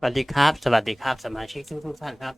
สวัสดีครับ สวัสดีครับ สมาชิกทุกทุกท่านครับ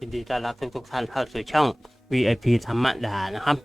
ยินดีต้อนรับทุกทุกท่านเข้าสู่ช่อง VIP ธรรมดานะครับ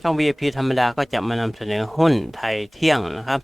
ช่อง VIP ธรรมดาก็จะมานำเสนอหุ้นไทยเที่ยงนะครับ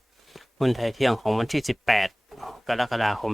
หุ้นไทยเที่ยงของวันที่ 18 กรกฎาคม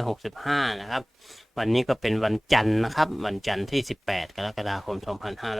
2565 นะครับ วันนี้ก็เป็นวันจันทร์นะครับ วันจันทร์ที่ 18 กรกฎาคม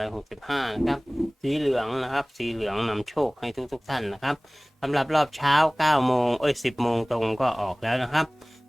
2565 นะครับ สีเหลืองนะครับ สีเหลืองนำโชคให้ทุกทุกท่านนะครับสำหรับรอบเช้า 9 โมงเอ้ย 10 โมงตรงก็ออกแล้วนะครับ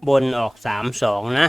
บนออกสามสองนะ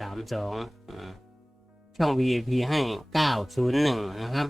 สามสองช่อง VIP ให้เก้าศูนย์หนึ่งนะครับ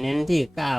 เน้นที่เก้า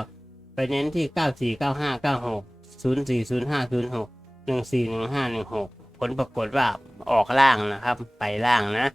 ไปเน้นที่เก้าสี่เก้าห้าเก้าหกศูนย์สี่ศูนย์ห้าศูนย์หกหนึ่งสี่หนึ่งห้าหนึ่งหกผลปรากฏว่าออกล่างนะครับ ไปล่างนะ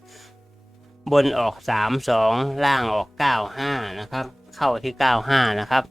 บนออกสามสองล่างออกเก้าห้านะครับ เข้าที่เก้าห้านะครับ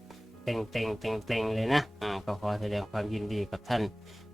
ต็งเต็งเต็งเต็งเลยนะอ่าก็ขอแสดงความยินดีกับท่าน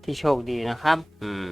ที่โชคดีนะครับ อืม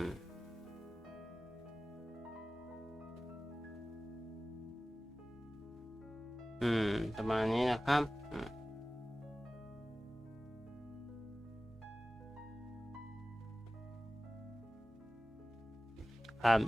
อืมประมาณนี้นะครับอืมครับ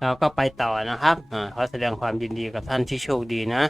เราก็ไปต่อนะครับ อ่าขอแสดงความยินดีกับท่านที่โชคดีนะ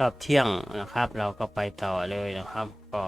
รอบเที่ยงนะครับ เราก็ไปต่อเลยนะครับก็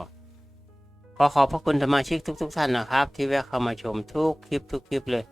ขอขอบพระคุณสมาชิกทุกๆท่านนะครับ ที่แวะเข้ามาชมทุกคลิปทุกคลิปเลย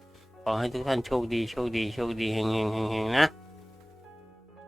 ขอให้ทุกท่านโชคดีโชคดีโชคดีเฮงเฮงเฮงเฮงนะ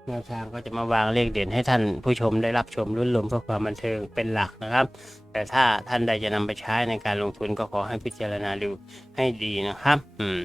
แนวทางก็จะมาวางเลขเด่นให้ท่านผู้ชมได้รับชมรุ่นลมเพื่อความบันเทิงเป็นหลักนะครับ แต่ถ้าท่านใดจะนำไปใช้ในการลงทุนก็ขอให้พิจารณาดูให้ดีนะครับ อืม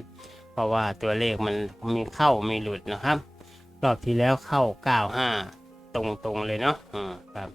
เพราะว่าตัวเลขมันมีเข้ามีหลุดนะครับ รอบที่แล้วเข้า 95 ตรงๆเลยเนาะอ่าครับ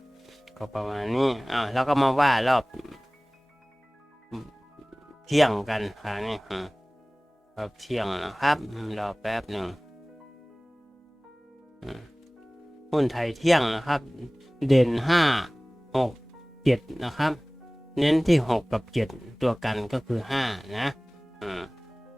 ก็ประมาณนี้อ่าแล้วก็มาว่ารอบ เที่ยงกันค่ะนี่อืมรอบเที่ยงนะครับรอแป๊บหนึ่งอืมหุ้นไทยเที่ยงนะครับ เด่นห้าหกเจ็ดนะครับ เน้นที่หกกับเจ็ดตัวกันก็คือห้านะอืม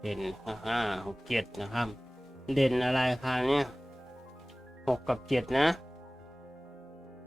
เด่นห้าหกเจ็ดนะครับ เด่นอะไรคะเนี่ยหกกับเจ็ดนะ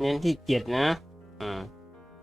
เน้นที่เจ็ดนะ อ่า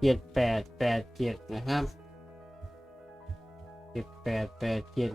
เจ็ดแปดแปดเจ็ดนะครับเจ็ดแปดแปดเจ็ด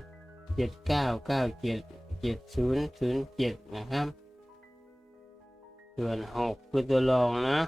เจ็ดเก้าเก้าเจ็ดเจ็ดศูนย์ศูนย์เจ็ดนะครับ ส่วนหกคือตัวรองนะ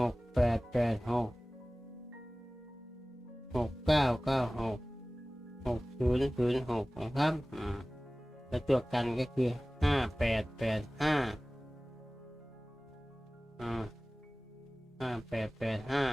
หกแปดแปดหกหกเก้าเก้าหกหกศูนย์ศูนย์หกนะครับ อ่า แล้วตัวกันก็คือห้าแปดแปดห้า อ่าห้าแปดแปดห้า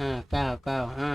ห้าเก้าเก้าห้า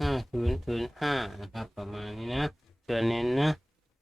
ห้าศูนย์ศูนย์ห้านะครับ ประมาณนี้นะตัวเน้นนะ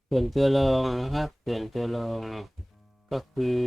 ส่วนตัวรองนะครับ ส่วนตัวรองก็คือ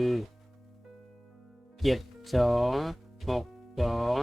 เจ็ดสองหกสอง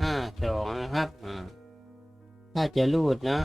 ห้าสองนะครับถ้าจะรูดนะ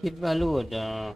คิดว่ารูดอ่า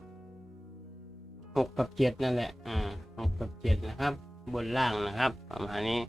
หกกับเจ็ดนั่นแหละ อ่าหกกับเจ็ดนะครับ บนล่างนะครับ ประมาณนี้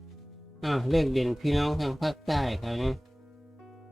อ่าเลขเด่นพี่น้องทางภาคใต้ครับนี้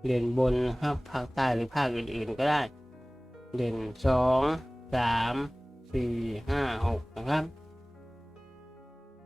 เด่นบนนะครับภาคใต้หรือภาคอื่นๆก็ได้ เด่นสองสามสี่ห้าหกนะครับ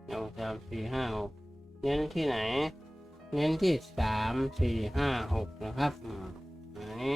เอาสามสี่ห้าหกเน้นที่ไหน เน้นที่สามสี่ห้าหกนะครับอันนี้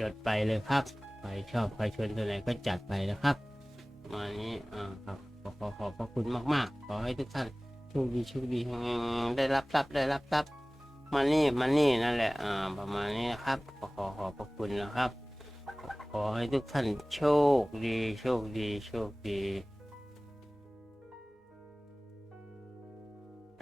จดไปเลยครับ ใครชอบใครชวนตัวไหนก็จัดไปนะครับ มาณนี้อ่าครับขอขอขอบพระคุณมาก ๆ ขอให้ทุกท่านโชคดีโชคดีได้รับทรัพย์ได้รับทรัพย์มานี่มานี่นั่นแหละอ่าประมาณนี้นะครับ ขอขอขอบพระคุณนะครับ ขอให้ทุกท่านโชคดีโชคดีโชคดี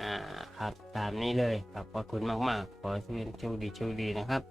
อ่าครับตามนี้เลยขอบคุณมากๆ ขอให้ทุกท่านโชคดีโชคดีนะครับ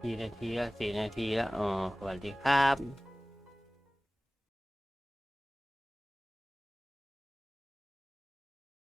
สี่นาทีละสี่นาทีละอ๋อสวัสดีครับ